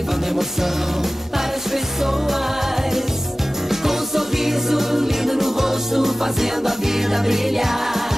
levando emoção para as pessoas. Com um sorriso lindo no rosto, fazendo a vida brilhar.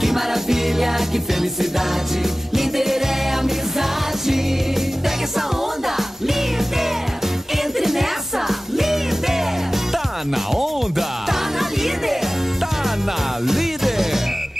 Que maravilha, que felicidade. Líder é amizade. Pega essa onda, líder. Entre nessa, líder. Tá na onda! Tá na líder. Tá na líder!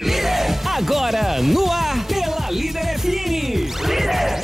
Líder. Agora no ar pela Líder FM. Com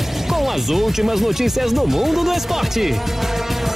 as últimas notícias do mundo do esporte.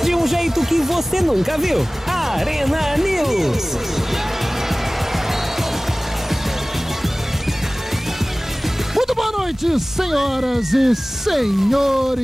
De um jeito que você nunca viu. Arena News. Muito boa noite, senhoras e senhores.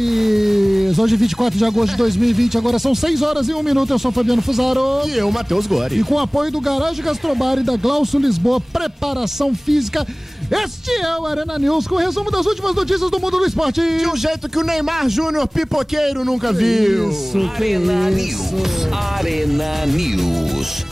Hoje, 24 de agosto de 2020, agora são 6 horas e 1 minuto. Eu sou Fabiano Fusaro. E eu, Matheus E Gori. com o apoio do Garagem Gastrobar e da Glaucio Lisboa, preparação física, este é o Arena News com o resumo das últimas notícias do mundo do esporte. De um jeito que o Neymar Júnior pipoqueiro nunca viu. Isso, que Arena isso. News. Arena News.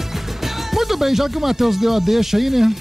Muito bem, já que o Matheus deu a deixa aí, né?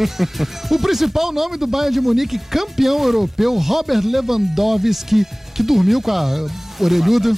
o principal nome do Bayern de Munique, campeão europeu, Robert Lewandowski, que dormiu com a orelhuda,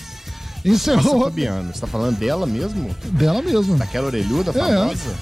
Nossa, encerrou Fabiano, você tá falando dela mesmo? dela mesmo. Daquela orelhuda É. famosa?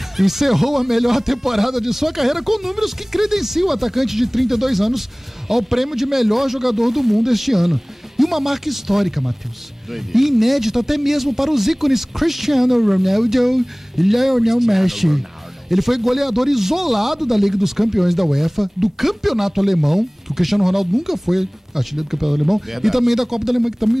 Encerrou a melhor temporada de sua carreira com números que credenciam o atacante de 32 anos ao prêmio de melhor jogador do mundo este ano. E uma marca histórica, Matheus. Doideira. E inédita até mesmo para os ícones Cristiano Ronaldo e Lionel Messi. Ele foi goleador isolado da Liga dos Campeões da UEFA, do Campeonato Alemão, o Cristiano Ronaldo nunca foi artilheiro do Campeonato Alemão, Verdade. e também da Copa da Alemanha, que também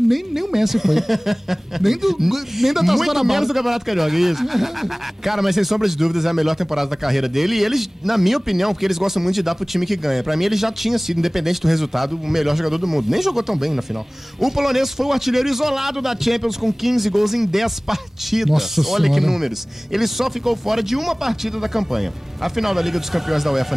nem, nem o Messi foi. nem, do, nem da Taça Muito Guanabara. menos do Campeonato Carioca, isso. Cara, mas sem sombra de dúvidas é a melhor temporada da carreira dele. E eles, na minha opinião, porque eles gostam muito de dar pro time que ganha. Pra mim, ele já tinha sido, independente do resultado, o melhor jogador do mundo. Nem jogou tão bem na final. O polonês foi o artilheiro isolado da Champions com 15 gols em 10 partidas. Nossa Olha que Senhora. números. Ele só ficou fora de uma partida da campanha. A final da Liga dos Campeões da UEFA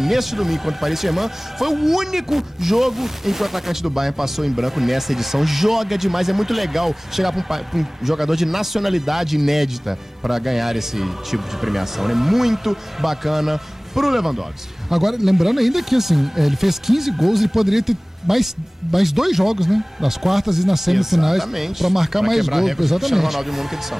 neste domingo contra o Paris Saint-Germain foi o único jogo em que o atacante do Bayern passou em branco nessa edição. Joga demais, é muito legal chegar pra um, um jogador de nacionalidade inédita para ganhar esse tipo de premiação. É muito bacana pro Lewandowski. Agora, lembrando ainda que assim, é, ele fez 15 gols e poderia ter mais, mais dois jogos, né? Nas quartas e nas semifinais. Para marcar Pra mais gols. Exatamente. Ronaldo única edição.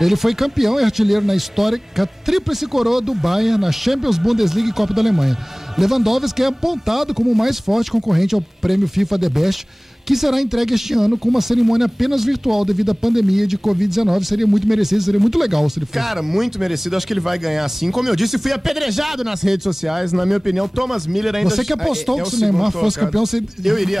Ele foi campeão e artilheiro na histórica tríplice coroa do Bayern na Champions, Bundesliga e Copa da Alemanha. Lewandowski é apontado como o mais forte concorrente ao prêmio FIFA The Best, que será entregue este ano com uma cerimônia apenas virtual devido à pandemia de Covid-19. Seria muito merecido, seria muito legal se ele fosse. Cara, muito merecido. Acho que ele vai ganhar sim. Como eu disse, fui apedrejado nas redes sociais. Na minha opinião, Thomas Miller ainda Você que apostou é- é que o Neymar fosse campeão, você Eu iria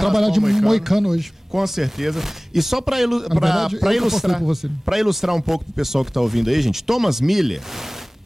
trabalhar de Moicano. moicano hoje. Com certeza. E só pra, ilu ilustrar, pra ilustrar um pouco pro pessoal que tá ouvindo aí, gente, Thomas Miller,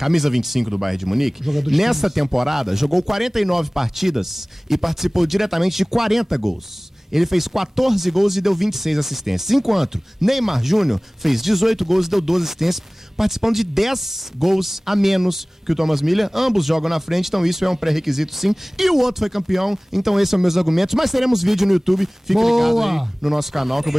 camisa 25 do Bayern de Munique, Jogador nessa temporada jogou 49 partidas e participou diretamente de 40 gols. Ele fez 14 gols e deu 26 assistências. Enquanto Neymar Júnior fez 18 gols e deu 12 assistências, participando de 10 gols a menos que o Thomas Miller. Ambos jogam na frente, então isso é um pré-requisito sim. E o outro foi campeão, então esses são meus argumentos. Mas teremos vídeo no YouTube, fique ligado Boa! aí no nosso canal que eu vou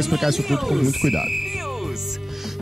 explicar isso tudo com muito cuidado.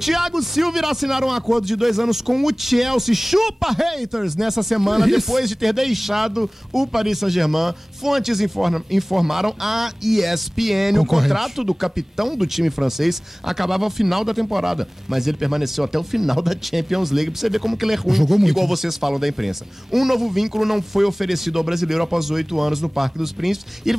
Thiago Silva irá assinar um acordo de dois anos com o Chelsea. Chupa haters nessa semana, depois de ter deixado o Paris Saint-Germain. Fontes informa- informaram a ESPN. O contrato do capitão do time francês acabava ao final da temporada, mas ele permaneceu até o final da Champions League. Pra você ver como que ele é ruim, Jogou muito, igual né? vocês falam da imprensa. Um novo vínculo não foi oferecido ao brasileiro após oito anos no Parque dos Príncipes. E ele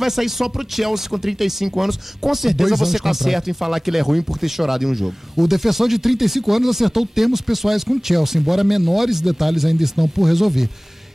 vai sair só pro Chelsea com 35 anos. Com certeza você tá certo em falar que ele é ruim por ter chorado em um jogo. O defensor de 35 anos acertou termos pessoais com Chelsea, embora menores detalhes ainda estão por resolver.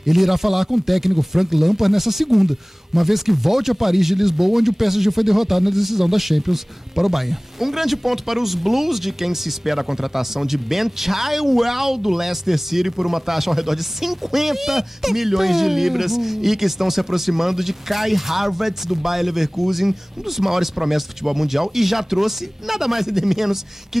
Ele irá falar com o técnico Frank Lampard nessa segunda, uma vez que volte a Paris de Lisboa, onde o PSG foi derrotado na decisão da Champions para o Bayern. Um grande ponto para os Blues, de quem se espera a contratação de Ben Chilwell do Leicester City por uma taxa ao redor de 50 milhões de libras e que estão se aproximando de Kai Havertz do Bayer Leverkusen, um dos maiores promessas do futebol mundial e já trouxe nada mais nada menos que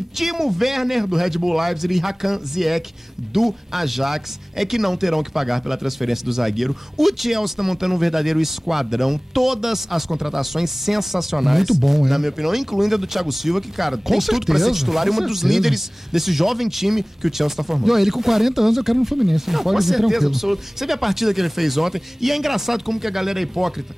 Timo Werner do Red Bull Leipzig e Hakan Ziyech do Ajax, é que não terão que pagar pela transferência do zagueiro. O Chelsea está montando um verdadeiro esquadrão, todas as contratações sensacionais, Muito bom, é. na minha opinião, incluindo a do Thiago Silva, que, cara, tem tudo para ser certeza, titular e com uma dos certeza. líderes desse jovem time que o Chelsea está formando. Ó, ele com 40 anos eu quero no Fluminense. Não, Não, pode com certeza tranquilo. absoluta. Você vê a partida que ele fez ontem, e é engraçado como que a galera é hipócrita.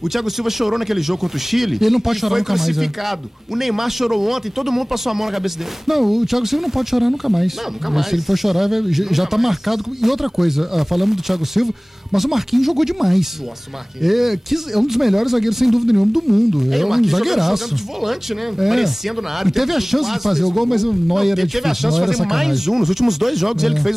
O Thiago Silva chorou naquele jogo contra o Chile. Ele não pode chorar foi nunca mais, é. crucificado. O Neymar chorou ontem, todo mundo passou a mão na cabeça dele. Não, o Thiago Silva não pode chorar nunca mais. Não, nunca Mas mais. Se ele for chorar, vai- já, já tá marcado. com- E outra coisa, ah, falamos do Thiago Silva, mas o Marquinhos jogou demais. Nossa, o Marquinhos. É, é um dos melhores zagueiros, sem dúvida nenhuma, do mundo. É, É, um zagueiraço. jogando de volante, né? É. Aparecendo na área. E teve a chance de fazer o gol, mas o Neuer era teve, teve a difícil, chance de Neuer fazer era sacanagem. mais um. Nos últimos dois jogos, É. ele que fez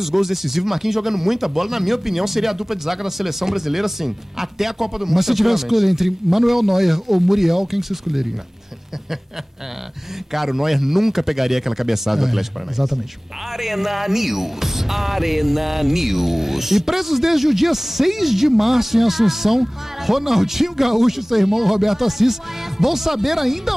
os gols decisivos. O Marquinhos jogando muita bola. Na minha opinião, seria a dupla de zaga da seleção brasileira, assim, até a Copa do Mundo. Mas se tivesse escolher entre Manuel Neuer ou Muriel, quem que você escolheria? Cara, o Neuer nunca pegaria aquela cabeçada do É, Atlético Paranaense. exatamente. Arena News. Arena News. E presos desde o dia 6 de março em Assunção, Ronaldinho Gaúcho e seu irmão Roberto Assis vão saber ainda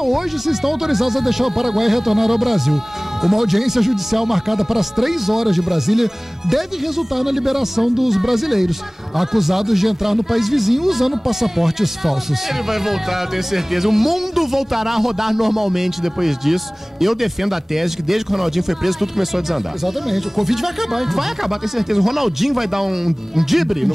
hoje se estão autorizados a deixar o Paraguai e retornar ao Brasil. Uma audiência judicial marcada para as 3 horas de Brasília deve resultar na liberação dos brasileiros, acusados de entrar no país vizinho usando passaportes falsos. Ele vai voltar, tenho certeza. O mundo voltará a rodar normalmente depois disso. Eu defendo a tese de que desde que o Ronaldinho foi preso, tudo começou a desandar. Exatamente, o Covid vai acabar. inclusive. Vai acabar, tenho certeza. O Ronaldinho vai dar um, um dibre no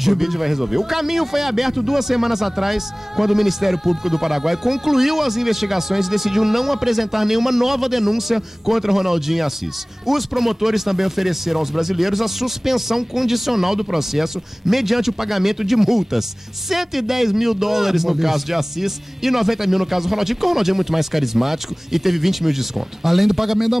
dibre. Covid e vai resolver. O caminho foi aberto duas semanas atrás, quando o Ministério Público do Paraguai concluiu as investigações e decidiu não apresentar nenhuma nova denúncia contra Ronaldinho e Assis. Os promotores também ofereceram aos brasileiros a suspensão condicional do processo mediante o pagamento de multas. 110 mil dólares no moleza. caso de Assis e 90 mil no caso do Ronaldinho, porque o Ronaldinho é muito mais carismático e teve 20 mil de desconto. Além do pagamento da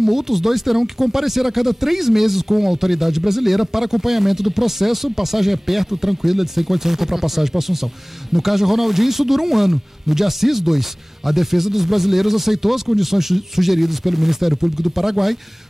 multa, os dois terão que comparecer a cada três meses com a autoridade brasileira para acompanhamento do processo. Passagem é perto, tranquila, sem condição de comprar passagem para Assunção. No caso de Ronaldinho, isso dura um ano. No dia Assis, dois. A defesa dos brasileiros aceitou as condições su- sugeridas pelo Ministério Público do Paraguai.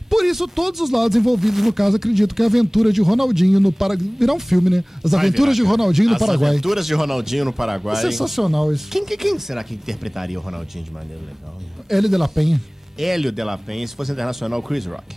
Por isso, todos os lados envolvidos no caso acreditam que a aventura de Ronaldinho no Paraguai. Virá um filme, né? As aventuras de Ronaldinho no As Paraguai. aventuras de Ronaldinho no Paraguai. Sensacional isso. Quem, quem, quem será que interpretaria o Ronaldinho de maneira legal? Hélio de la Penha. Hélio de la Penha, se fosse internacional, Chris Rock.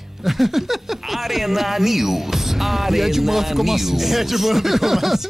Arena News. Ed Arena Murphy como News. assim? É, tipo, como assim?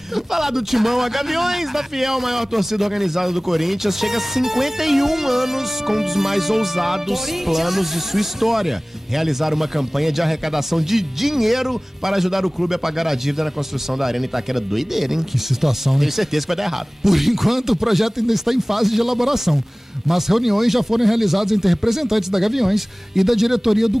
Falar do Timão, a Gaviões da Fiel, maior torcida organizada do Corinthians, chega a 51 anos com um dos mais ousados planos de sua história. Realizar uma campanha de arrecadação de dinheiro para ajudar o clube a pagar a dívida na construção da Arena Itaquera. Doideira, hein? Que situação, né? Tenho certeza que vai dar errado. Por enquanto, o projeto ainda está em fase de elaboração, mas reuniões já foram realizadas entre representantes da Gaviões e da diretoria do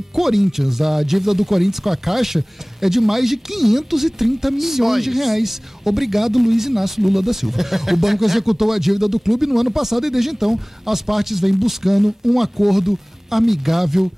Corinthians. A dívida do Corinthians com a Caixa é de mais de 530 milhões de reais. Obrigado, Luiz Inácio Lula da Silva. O banco executou a dívida do clube no ano passado e desde então as partes vêm buscando um acordo amigável.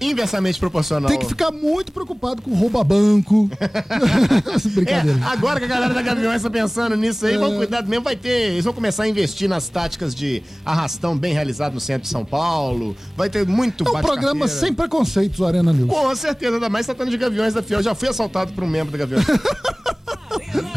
Inversamente proporcional. Tem que ficar muito preocupado com rouba-banco. Brincadeira. É, agora que a galera da Gaviões tá pensando nisso aí, É. vão cuidado mesmo, vai ter. Eles vão começar a investir nas táticas de arrastão bem realizado no centro de São Paulo. Vai ter muito É um programa sem preconceitos, Arena News. Com certeza, ainda mais tratando de Gaviões da Fiel. Já fui assaltado por um membro da Gaviões.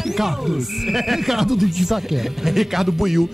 Ricardo. Ricardo de Itaquera. Ricardo Buiu.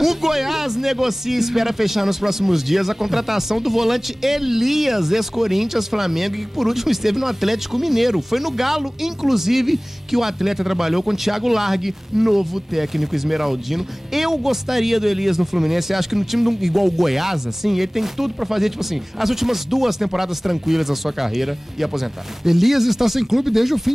O Goiás negocia e espera fechar nos próximos dias a contratação do volante Elias, ex-Corinthians, Flamengo, que por último esteve no Atlético Mineiro. Foi no Galo, inclusive, que o atleta trabalhou com Thiago Largue, novo técnico esmeraldino. Eu gostaria do Elias no Fluminense. Acho que no time do- igual o Goiás, assim, ele tem tudo pra fazer, tipo assim, as últimas duas temporadas tranquilas da sua carreira e aposentar. Elias está sem clube desde o fim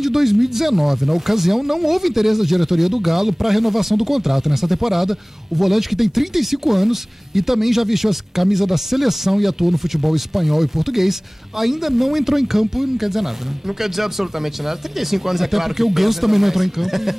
de 2019. Na ocasião, não houve interesse da diretoria do Galo para a renovação do contrato. Nessa temporada, o volante que tem 35 anos e também já vestiu a camisa da seleção e atuou no futebol espanhol e português, ainda não entrou em campo e não quer dizer nada, né? Não quer dizer absolutamente nada. 35 anos Até é claro porque que o Ganso pesa, também não ainda entrou mais- em campo.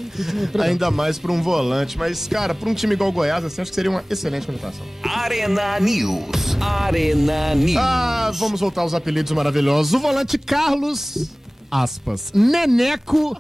e. Ainda mais pra um volante. Mas, cara, pra um time igual o Goiás, assim, acho que seria uma excelente contratação. Arena News. Arena News. Ah, vamos voltar aos apelidos maravilhosos. O volante Carlos, aspas, Neneco,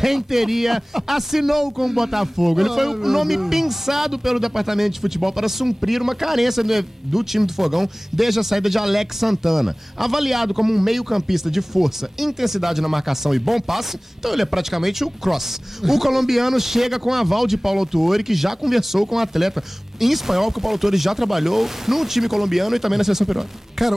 Renteria assinou com o Botafogo. Ele foi o nome pensado pelo departamento de futebol para suprir uma carência do, do time do Fogão desde a saída de Alex Santana. Avaliado como um meio-campista de força, intensidade na marcação e bom passe, então ele é praticamente o cross. O colombiano chega com aval de Paulo Autuori, que já conversou com o atleta em espanhol, porque o Paulo Autuori já trabalhou no time colombiano e também na seleção peruana. Cara,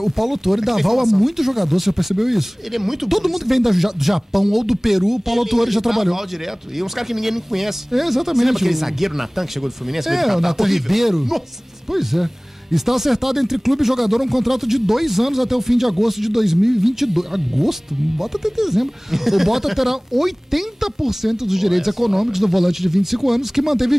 o Paulo Torre dá aval a muito jogador, você já percebeu isso? Ele é muito Todo bom. mundo que vem da do Japão ou do Peru, o Paulo Torre já Ele dá trabalhou. aval direto. E uns caras que ninguém nem conhece. É, exatamente. Você lembra aquele O- zagueiro Natan que chegou do Fluminense? É, o Natan. Ribeiro. Nossa. Pois é. Está acertado entre clube e jogador um contrato de dois anos até o fim de agosto de 2022. Agosto? Bota até dezembro. O Bota terá 80% dos direitos econômicos do volante de 25 anos, que manteve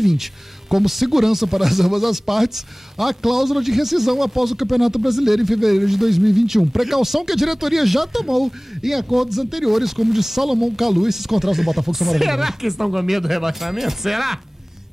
20. Como segurança para as ambas as partes, a cláusula de rescisão após o Campeonato Brasileiro em fevereiro de 2021. Precaução que a diretoria já tomou em acordos anteriores, como o de Salomão Calu. Esses contratos do Botafogo são maravilhosos. Será que estão com medo do rebaixamento? Será?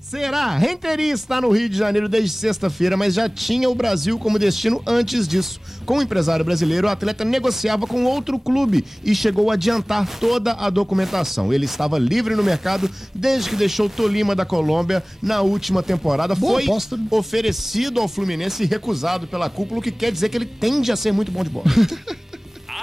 Será? Renteria está no Rio de Janeiro desde sexta-feira, mas já tinha o Brasil como destino antes disso. Com o empresário brasileiro, o atleta negociava com outro clube e chegou a adiantar toda a documentação. Ele estava livre no mercado desde que deixou Tolima da Colômbia na última temporada. Boa Foi aposta, né? oferecido ao Fluminense e recusado pela cúpula, o que quer dizer que ele tende a ser muito bom de bola.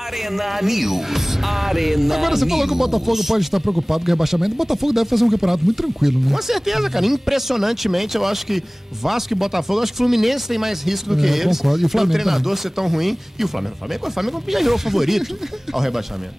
Arena News. Arena Agora você falou que o News. Botafogo pode estar preocupado com o rebaixamento. O Botafogo deve fazer um campeonato muito tranquilo, né? Com certeza, cara. Impressionantemente, eu acho que Vasco e Botafogo, eu acho que o Fluminense tem mais risco do É, que eles. concordo. E o Flamengo Pelo treinador ser tão ruim. E o Flamengo, o Flamengo, o Flamengo já virou favorito ao rebaixamento.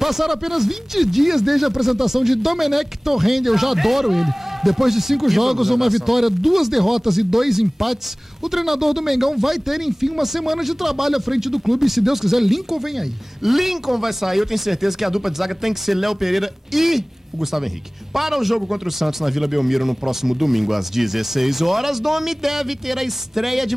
Passaram apenas 20 dias desde a apresentação de Domenech Torrent, eu já adoro ele. Depois de cinco jogos, uma vitória, duas derrotas e dois empates, o treinador do Mengão vai ter, enfim, uma semana de trabalho à frente do clube e, se Deus quiser, Lincoln vem aí. Lincoln vai sair, eu tenho certeza que a dupla de zaga tem que ser Léo Pereira e o Gustavo Henrique. Para o jogo contra o Santos na Vila Belmiro no próximo domingo às 16 horas, Domi deve ter a estreia de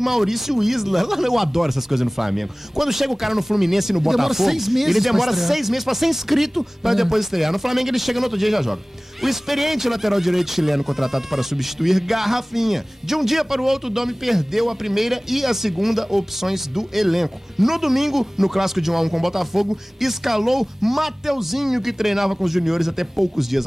Maurício Isla. Eu adoro essas coisas no Flamengo. Quando chega o cara no Fluminense e no demora Botafogo, seis meses ele demora seis meses pra ser inscrito pra É. depois estrear. No Flamengo ele chega no outro dia e já joga. O experiente lateral direito chileno contratado para substituir Garrafinha. De um dia para o outro, o Domi perdeu a primeira e a segunda opções do elenco. No domingo, no clássico de 1 a 1 com o Botafogo, escalou Mateuzinho, que treinava com os juniores até poucos dias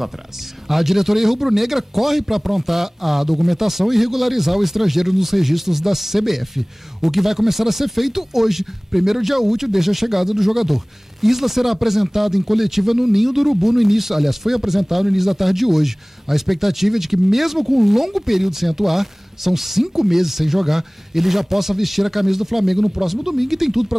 atrás. A diretoria rubro-negra corre para aprontar a documentação e regularizar o estrangeiro nos registros da CBF, o que vai começar a ser feito hoje, primeiro dia útil desde a chegada do jogador. Isla será apresentado em coletiva no Ninho do Urubu no início, aliás, foi apresentado no início da tarde de hoje. A expectativa é de que, mesmo com um longo período sem atuar, são cinco meses sem jogar, ele já possa vestir a camisa do Flamengo no próximo domingo e tem tudo para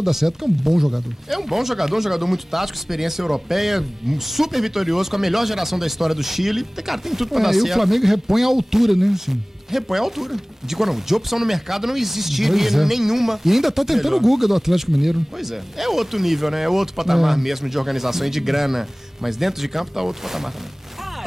dar certo, porque é um bom jogador. É um bom jogador, um jogador muito tático, experiência europeia, super vitorioso, com a melhor geração da história do Chile. Tem- Cara, tem tudo pra dar É, e o certo. Flamengo repõe a altura, né? Assim. Repõe a altura. De, não, de opção no mercado não existiria é. nenhuma. E ainda tá tentando Melhor. o Guga do Atlético Mineiro. Pois é. É outro nível, né? É outro patamar É. mesmo de organização e de grana. Mas dentro de campo tá outro patamar também.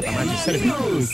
News.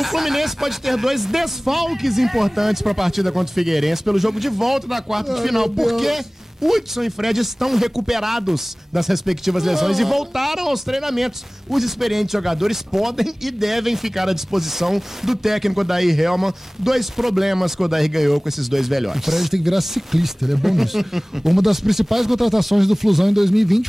O Fluminense pode ter dois desfalques importantes para a partida contra o Figueirense pelo jogo de volta da quarta de final. meu Deus. Hudson e Fred estão recuperados das respectivas lesões e voltaram aos treinamentos. Os experientes jogadores podem e devem ficar à disposição do técnico Odair Helman. Dois problemas que o Odair ganhou com esses dois O velhotes. Fred tem que virar ciclista, ele é bom nisso. Uma das principais contratações do Flusão em 2020,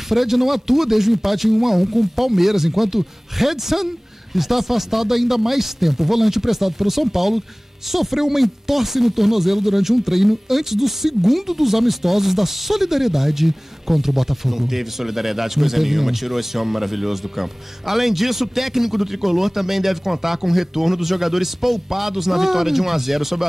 Fred não atua desde o empate em 1 a 1 com o Palmeiras, enquanto Redson está afastado ainda mais tempo. O volante emprestado pelo São Paulo sofreu uma entorse no tornozelo durante um treino antes do segundo dos amistosos da solidariedade contra o Botafogo. Não teve solidariedade, coisa teve, nenhuma, não. tirou esse homem maravilhoso do campo. Além disso, o técnico do tricolor também deve contar com o retorno dos jogadores poupados na Ah, vitória de meu 1 a 0 sobre o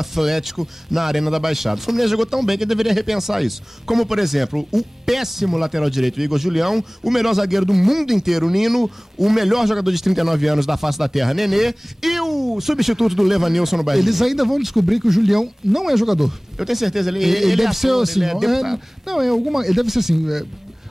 Atlético na Arena da Baixada. O Fluminense jogou tão bem que deveria repensar isso. Como, por exemplo, o péssimo lateral direito, Igor Julião, o melhor zagueiro do mundo inteiro, Nino, o melhor jogador de 39 anos da face da terra, Nenê, e o substituto do Levanilson no Bahia. Eles ainda vão descobrir que o Julião não é jogador. Eu tenho certeza, ele, Ele, ele, deve é ser ator, assim, ele é é- não, é alguma. Ele deve ser assim. é,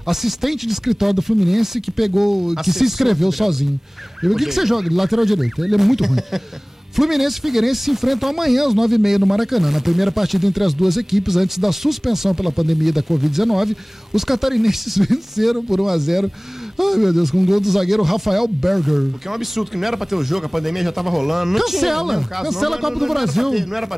assistente de escritório do Fluminense que pegou. que se Assessor inscreveu sozinho. O que, que você joga? Lateral direito. Ele é muito ruim. Fluminense e Figueirense se enfrentam amanhã às 9h30 no Maracanã. Na primeira partida entre as duas equipes, antes da suspensão pela pandemia da Covid-19, os catarinenses venceram por 1 a 0 Ai, meu Deus, com um gol do zagueiro Rafael Berger. Porque é um absurdo, que não era pra ter o jogo, a pandemia já tava rolando. Não Cancela, tinha, no cancela a Copa do Era Brasil. pra ter, não era pra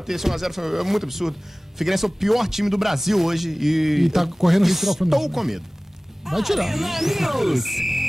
ter, esse 1x0 foi é muito absurdo. O Figueirense é o pior time do Brasil hoje e. E tá eu correndo risco o. Estou com medo. Vai tirar. News.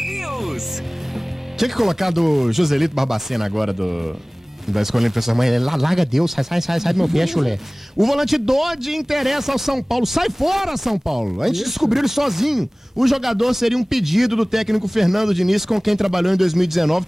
News. Tinha que colocar do Joselito Barbacena agora, do. Da escolha professor mãe, ele, larga Deus, sai, sai, sai, sai do meu pé, chulé. O volante Dodge interessa ao São Paulo. Sai fora, São Paulo. A gente descobriu ele sozinho. O jogador seria um pedido do técnico Fernando Diniz, com quem trabalhou em 2019.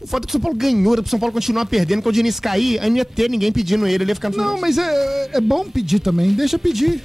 O fato é que o São Paulo ganhou, o São Paulo continuar perdendo, quando o Diniz cair, aí não ia ter ninguém pedindo ele, ele ia ficar no Não, mas é, é bom pedir também. Deixa pedir.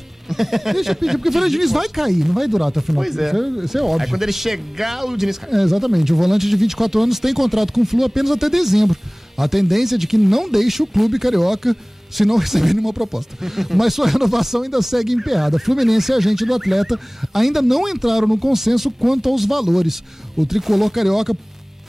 Deixa pedir, porque o Fernando Diniz vai cair, não vai durar até o final. Pois é. Isso é, isso é óbvio. Aí quando ele chegar, o Diniz cai. É, exatamente. O volante de 24 anos tem contrato com o Flu apenas até dezembro. A tendência é de que não deixe o clube carioca se não receber nenhuma proposta. Mas sua renovação ainda segue emperrada. Fluminense e agente do atleta ainda não entraram no consenso quanto aos valores. O tricolor carioca,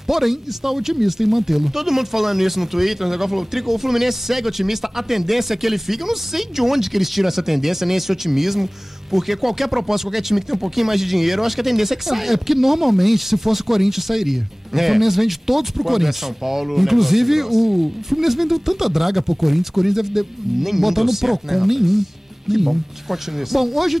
porém, está otimista em mantê-lo. Todo mundo falando isso no Twitter, o negócio falou, "Trico- o Fluminense segue otimista, a tendência é que ele fica. Eu não sei de onde que eles tiram essa tendência, nem esse otimismo, porque qualquer proposta, qualquer time que tem um pouquinho mais de dinheiro, eu acho que a tendência é que É, saia. é porque normalmente, se fosse Corinthians, sairia. O É. Fluminense vende todos pro Quando é Corinthians. São Paulo, o Inclusive, negócio o, o Fluminense vendeu tanta draga pro Corinthians, o Corinthians deve de- Nenhum botar no certo, Procon. né, nenhum. Que nenhum. bom, que continue assim. Bom, hoje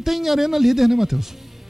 tem Arena Líder, né, Matheus?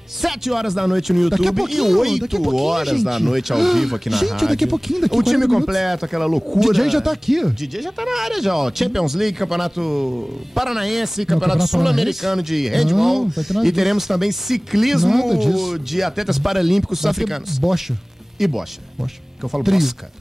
7 horas da noite no Daqui a YouTube e pouquinho, 8 daqui a pouquinho, horas gente. da noite ao vivo aqui na Gente, rádio. daqui a pouquinho, daqui O time 40 minutos. completo, aquela O loucura. DJ já tá aqui, ó. O DJ já tá na área já, ó. Champions League, Campeonato Paranaense, Campeonato Campeonato Sul-Americano de Handball. Não, E teremos também ciclismo de atletas paralímpicos Vai sul-africanos. Bocha. E bocha. Bocha. Que eu falo Trio. cara.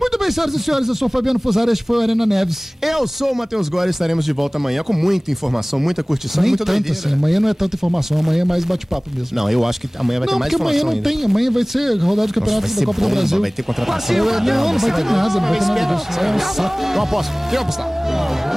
Muito bem, senhoras e senhores, eu sou o Fabiano Fusaro, este foi o Arena Neves. Eu sou o Matheus Gore, estaremos de volta amanhã com muita informação, muita curtição Nem muita tanto doideira. assim, amanhã não é tanta informação, amanhã é mais bate-papo mesmo. Não, eu acho que amanhã vai Não, ter mais porque amanhã não ainda. tem, amanhã vai ser rodada do Nossa, campeonato vai da ser Copa bomba, do Brasil. vai ter contratação. Não, não vai ter nada, não vai ter nada disso. É um saco. Aposto. Quem vai apostar?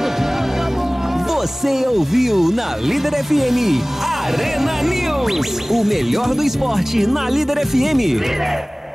Você ouviu na Líder FM Arena News. O melhor do esporte na Líder FM.